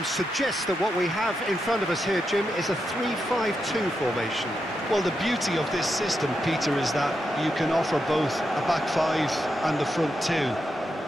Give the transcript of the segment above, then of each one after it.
teams suggests that what we have in front of us here, Jim, is a 3-5-2 formation. Well, the beauty of this system, Peter, is that you can offer both a back five and the front two,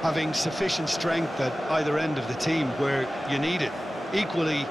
having sufficient strength at either end of the team where you need it. Equally,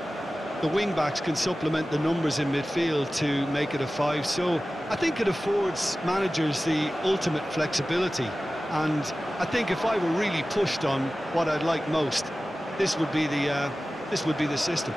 the wing-backs can supplement the numbers in midfield to make it a five, so I think it affords managers the ultimate flexibility, and I think if I were really pushed on what I'd like most, this would be the uh, this would be the system.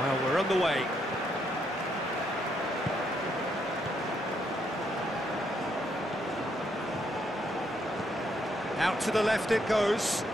Well, we're on the way. Out to the left it goes.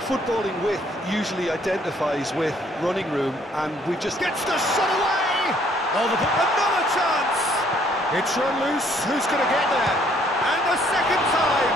Footballing width usually identifies with running room, and we just... Gets the shot away! Oh, the, another chance! It's run loose, who's going to get there? And the second time!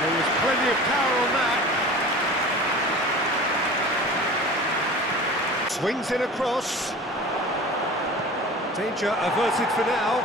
There was plenty of power on that. Swings in across. Danger averted for now.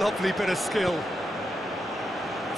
Lovely bit of skill.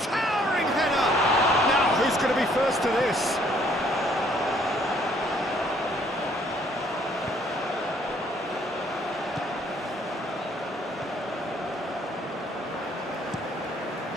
Towering header! Now, who's going to be first to this?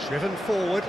Driven forward.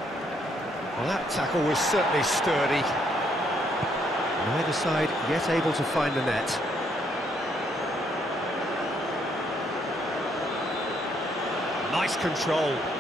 Well, that tackle was certainly sturdy. Neither side yet able to find the net. Nice control.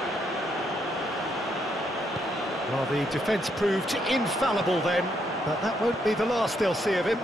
Well, the defence proved infallible then, but that won't be the last they'll see of him.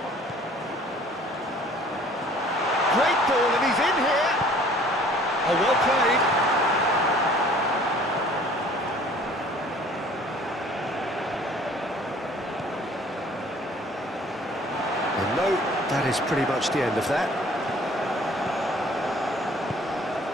Great ball, and he's in here. Oh, well played. And no, that is pretty much the end of that.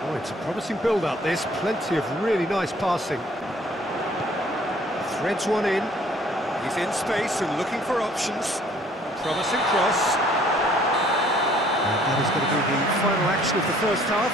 Oh, it's a promising build-up, this. Plenty of really nice passing. Threads one in. He's in space and looking for options. Promising cross. And that is going to be the final action of the first half.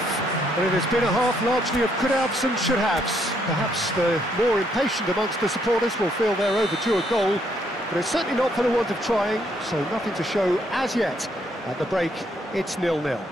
And it has been a half largely of could-haves and should-haves. Perhaps the more impatient amongst the supporters will feel they're overdue a goal, but it's certainly not for the want of trying, so nothing to show as yet. At the break, it's nil-nil.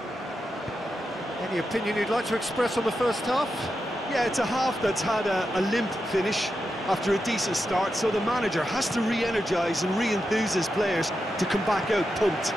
Any opinion you'd like to express on the first half? Yeah, it's a half that's had a, a limp finish after a decent start, so the manager has to re-energise and re-enthuse his players to come back out pumped.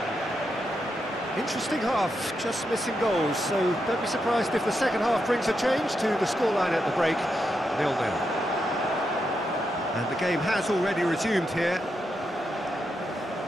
Interesting half, just missing goals, so don't be surprised if the second half brings a change to the scoreline at the break, nil-nil. And the game has already resumed here.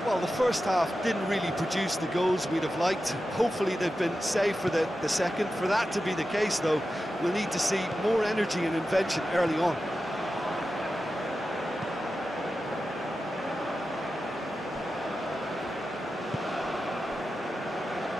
Well, the first half didn't really produce the goals we'd have liked. Hopefully they've been saved for the, the second. For that to be the case, though, we'll need to see more energy and invention early on.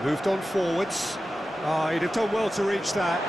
Moved on forwards. Ah, he'd have done well to reach that.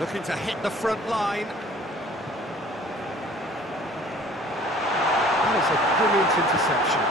Looking to hit the front line. That is a brilliant interception.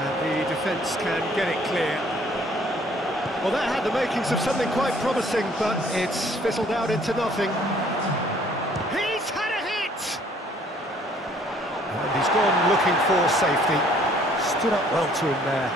And the defence can get it clear. Well, that had the makings of something quite promising, but it's fizzled out into nothing. He's had a hit! Gone looking for safety. Stood up well to him there.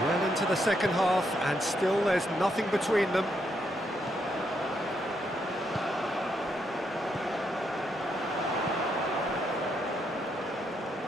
Well into the second half, and still there's nothing between them.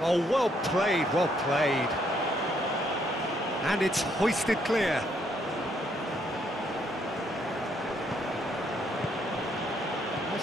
Oh, well played, well played. And it's hoisted clear.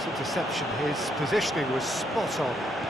Interception, his positioning was spot on.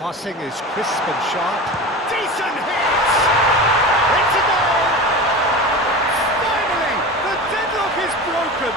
Passing is crisp and sharp. Decent hit! It's a goal! Finally, the deadlock is broken!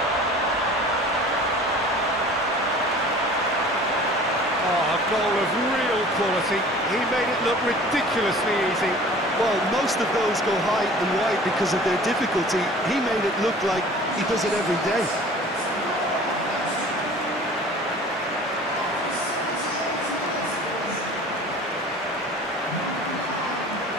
Oh, a goal of real quality. He made it look ridiculously easy. Well, most of those go high and wide because of their difficulty. He made it look like he does it every day.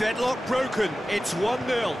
Deadlock broken, it's 1-0.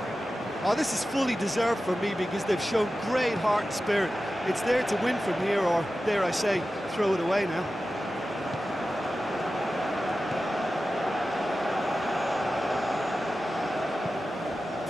Oh, this is fully deserved for me because they've shown great heart and spirit. It's there to win from here, or dare I say, throw it away now.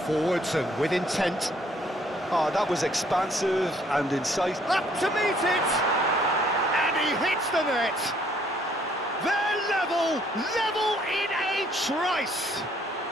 Forwards and with intent. Oh, that was expansive and incisive. Up to meet it! And he hits the net! They're level, level in a trice!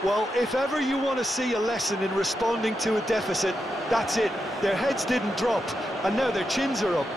Well, if ever you want to see a lesson in responding to a deficit, that's it. Their heads didn't drop, and now their chins are up.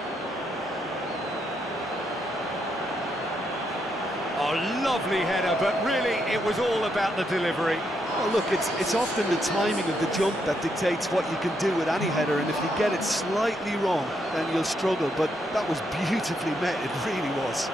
A lovely header, but really it was all about the delivery. Oh, look, it's, it's often the timing of the jump that dictates what you can do with any header, and if you get it slightly wrong, then you'll struggle, but that was beautifully met, it really was.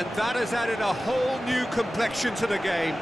And that has added a whole new complexion to the game.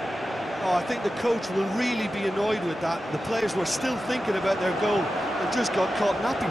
Oh, I think the coach will really be annoyed with that. The players were still thinking about their goal and just got caught napping.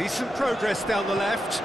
Decent progress down the left.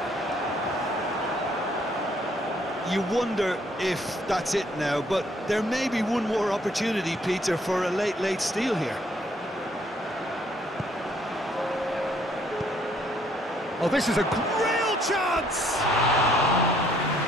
You wonder if that's it now, but there may be one more opportunity, Peter, for a late, late steal here. Oh, this is a real chance!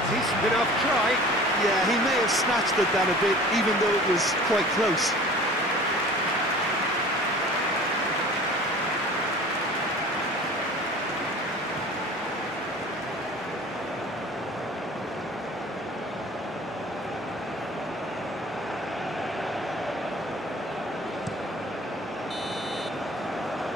Decent enough try. Yeah, he may have snatched it down a bit, even though it was quite close.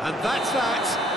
And that's that.